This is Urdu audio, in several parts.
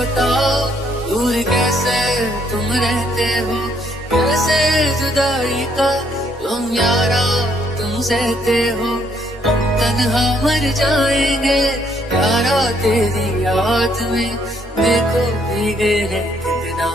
بتاؤ، دور کیسے تم رہتے ہو؟ کیسے جدائی کا تم یارا تم سہتے ہو؟ ہم تنہا مر جائیں گے، یارا تیری یاد میں۔ دیکھو بھیگے ہیں کتنا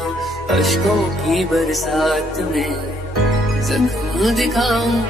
اشکوں کی برسات میں۔ زخم دکھاؤں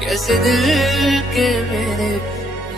کیسے دل کے میرے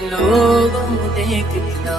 لوگوں نے کتنا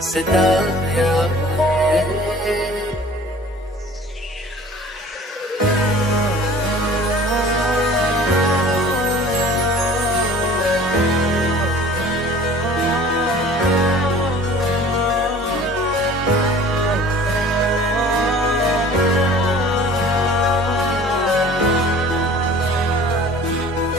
ستایا ہے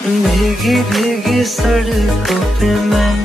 بھیگی بھیگی سڑکوں پہ میں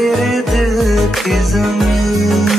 تیرے دل کی زمین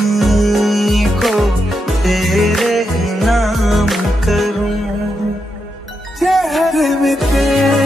کو تیرے نام کروں۔ چہرے میں تیرے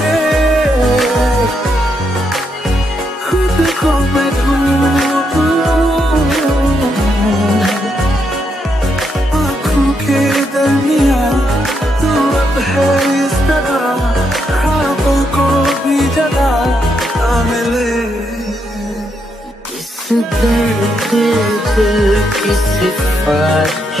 سفارش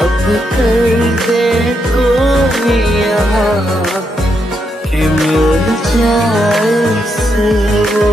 اب کر دے کوئی یہاں کہ مل جائے سے وہ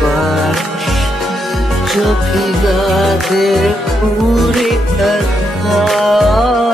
بارش جو بھگا دے پوری طرح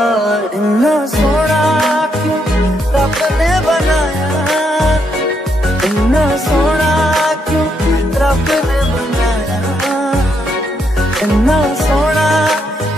اتنا سونا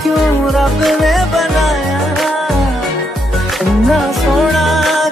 کیوں رب نے بنایا اتنا سونا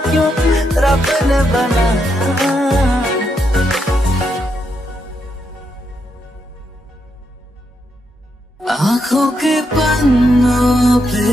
کیوں رب نے بنایا آنکھوں کے پنوں پہ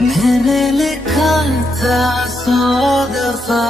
میں نے لکھا تھا سو دفعہ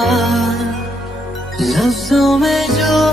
لفظوں میں جو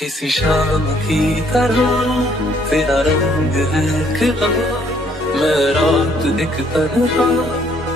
کسی شام کی طرح تیرا رنگ ہے کھلا میں رات ایک تنہا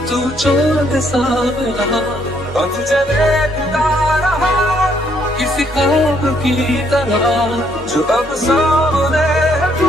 تو چاند سا ملا اور تجھے دیکھتا رہا کسی خواب کی طرح۔ جو اب سامنے ہے تو،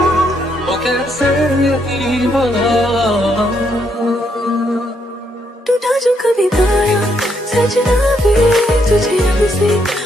وہ کیسے یقین بنا؟ ٹوٹا جو کبھی تارا سجنا بھی تجھے اب سے۔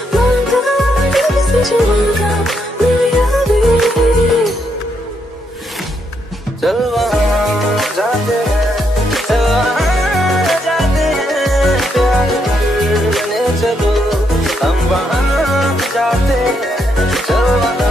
چلو ہم وہاں جاتے ہیں چلو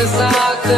برساتے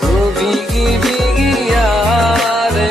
تو بھیگی بھیگی یارے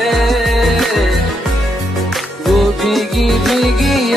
وہ بھیگی بھیگی